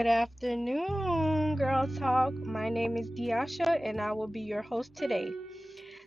Good afternoon, Girl Talk. My name is Diasha and I will be your host today.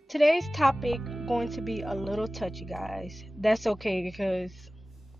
Today's topic going to be a little touchy, guys. That's okay because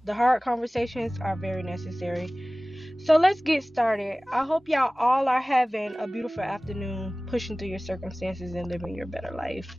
the hard conversations are very necessary. So let's get started. I hope y'all all are having a beautiful afternoon, pushing through your circumstances and living your better life.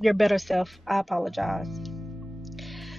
Your better self. I apologize.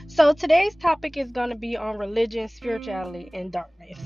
So today's topic is going to be on religion, spirituality, and darkness.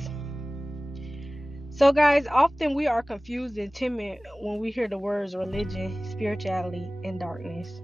So, guys, often we are confused and timid when we hear the words religion, spirituality, and darkness.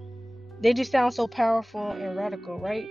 They just sound so powerful and radical, right?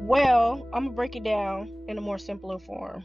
Well, I'm going to break it down in a more simpler form.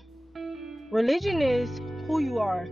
Religion is who you are,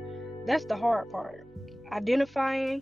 that's the hard part. Identifying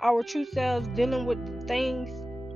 our true selves, dealing with things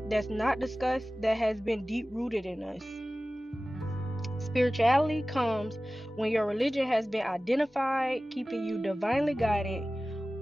that's not discussed that has been deep rooted in us Spirituality comes when your religion has been identified, keeping you divinely guided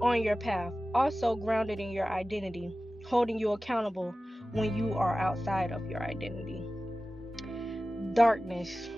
on your path, also grounded in your identity, holding you accountable when you are outside of your identity. Darkness.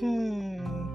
Hmm.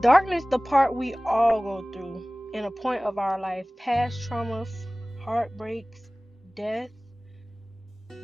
Darkness, the part we all go through in a point of our life, past traumas, heartbreaks, death,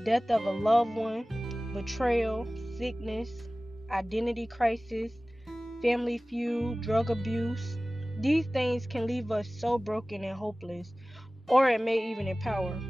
death of a loved one, betrayal, sickness, identity crisis, family feud, drug abuse. These things can leave us so broken and hopeless, or it may even empower.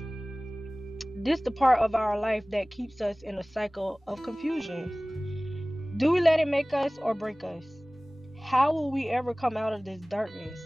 This the part of our life that keeps us in a cycle of confusion. Do we let it make us or break us? How will we ever come out of this darkness?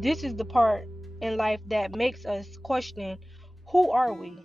This is the part in life that makes us question who are we?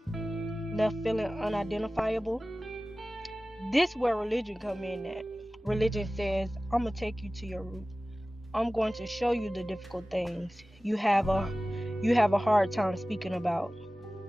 Left feeling unidentifiable? This where religion come in at. Religion says, I'm gonna take you to your root. I'm going to show you the difficult things you have a you have a hard time speaking about.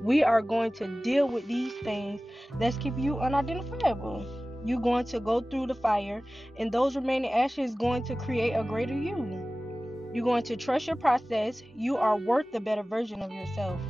We are going to deal with these things that's keep you unidentifiable. You're going to go through the fire, and those remaining ashes going to create a greater you. You're going to trust your process. You are worth the better version of yourself.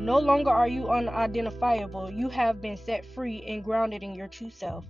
No longer are you unidentifiable. You have been set free and grounded in your true self.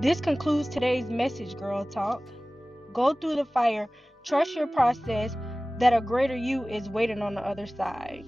This concludes today's message, Girl Talk. Go through the fire, trust your process, that a greater you is waiting on the other side.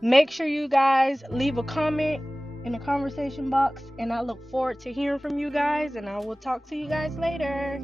Make sure you guys leave a comment in the conversation box, and I look forward to hearing from you guys, and I will talk to you guys later.